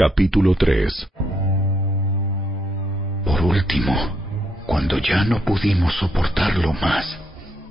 Capítulo 3 Por último, cuando ya no pudimos soportarlo más,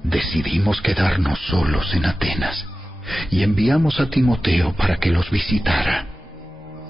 decidimos quedarnos solos en Atenas y enviamos a Timoteo para que los visitara.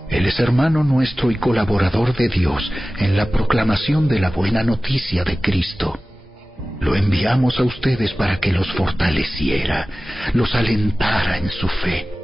Él es hermano nuestro y colaborador de Dios en la proclamación de la buena noticia de Cristo. Lo enviamos a ustedes para que los fortaleciera, los alentara en su fe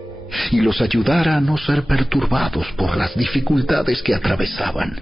y los ayudara a no ser perturbados por las dificultades que atravesaban.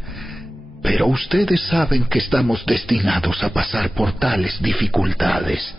Pero ustedes saben que estamos destinados a pasar por tales dificultades.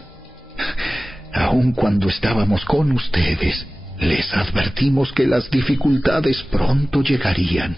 Aun cuando estábamos con ustedes, les advertimos que las dificultades pronto llegarían.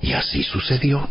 Y así sucedió,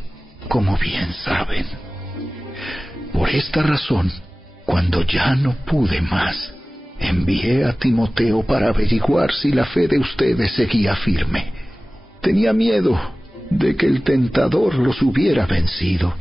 como bien saben. Por esta razón, cuando ya no pude más, envié a Timoteo para averiguar si la fe de ustedes seguía firme. Tenía miedo de que el tentador los hubiera vencido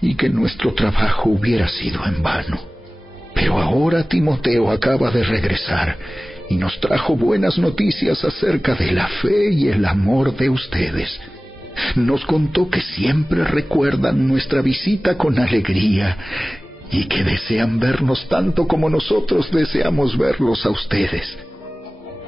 y que nuestro trabajo hubiera sido en vano. Pero ahora Timoteo acaba de regresar y nos trajo buenas noticias acerca de la fe y el amor de ustedes. Nos contó que siempre recuerdan nuestra visita con alegría y que desean vernos tanto como nosotros deseamos verlos a ustedes.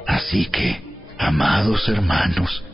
Así que, amados hermanos,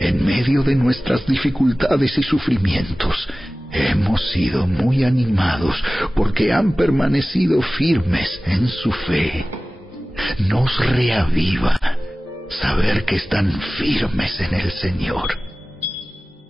en medio de nuestras dificultades y sufrimientos, hemos sido muy animados porque han permanecido firmes en su fe. Nos reaviva saber que están firmes en el Señor.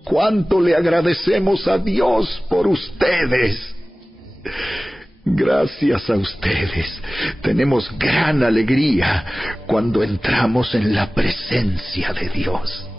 ¿Cuánto le agradecemos a Dios por ustedes? Gracias a ustedes tenemos gran alegría cuando entramos en la presencia de Dios.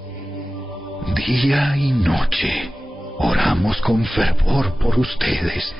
Día y noche oramos con fervor por ustedes,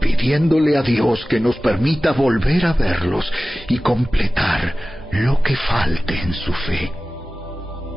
pidiéndole a Dios que nos permita volver a verlos y completar lo que falte en su fe.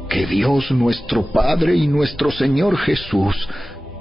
Que Dios nuestro Padre y nuestro Señor Jesús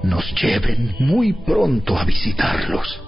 nos lleven muy pronto a visitarlos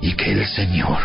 y que el Señor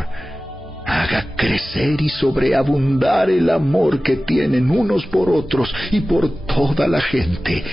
haga crecer y sobreabundar el amor que tienen unos por otros y por toda la gente,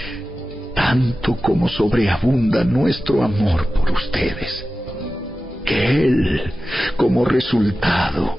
tanto como sobreabunda nuestro amor por ustedes. Que Él, como resultado,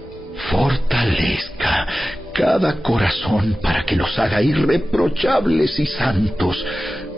fortalezca cada corazón para que los haga irreprochables y santos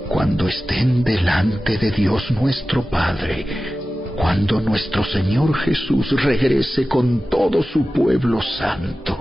cuando estén delante de Dios nuestro Padre cuando nuestro Señor Jesús regrese con todo su pueblo santo.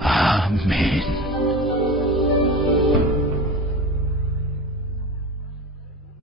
Amén.